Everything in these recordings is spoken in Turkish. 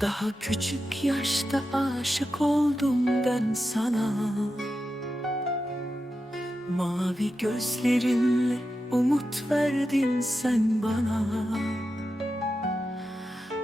Daha küçük yaşta aşık oldum ben sana. Mavi gözlerinle umut verdin sen bana.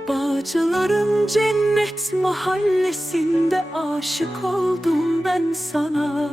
Bağcıların cennet mahallesinde aşık oldum ben sana.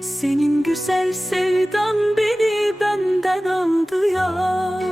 Senin güzel sevdan beni benden aldı yar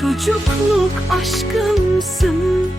Çocukluk aşkımsın.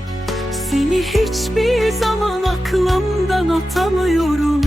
Seni hiçbir zaman aklımdan atamıyorum.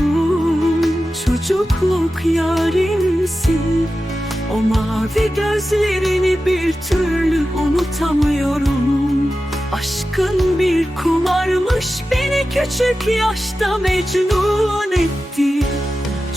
Çocukluk yarimsin. O mavi gözlerini bir türlü unutamıyorum. Aşkın bir kumarmış beni küçük yaşta mecnun etti.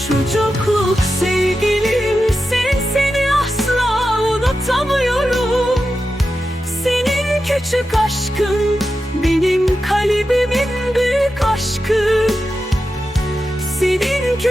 Çocukluk sevgilimsin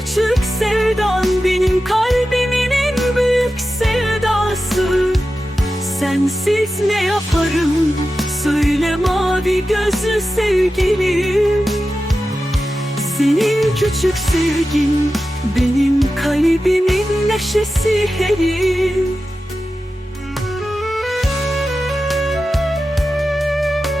küçük sevdan benim kalbimin en büyük sevdası. Sensiz ne yaparım? Söyle mavi gözlü sevgilim senin küçük sevgin benim kalbimin neşesi herim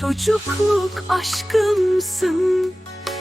Çocukluk aşkımsın.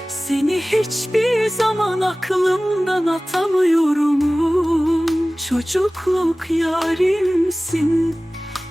Seni hiçbir zaman aklımdan atamıyorum. Çocukluk yarimsin.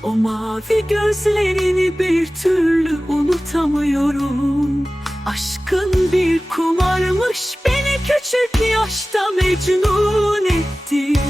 O mavi gözlerini bir türlü unutamıyorum. Aşkın bir kumarmış beni küçük yaşta mecnun etti.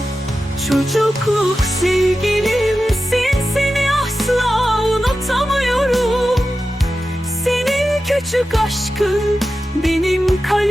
Çocukluk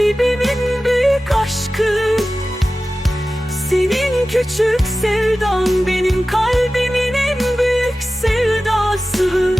kalbimin büyük aşkı. Senin küçük sevdan benim kalbimin en büyük sevdası.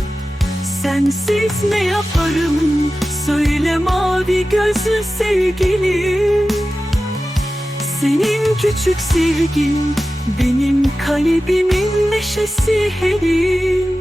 Sensiz ne yaparım? Söyle mavi gözlü sevgilim. Senin küçük sevgin benim kalbimin neşesi herim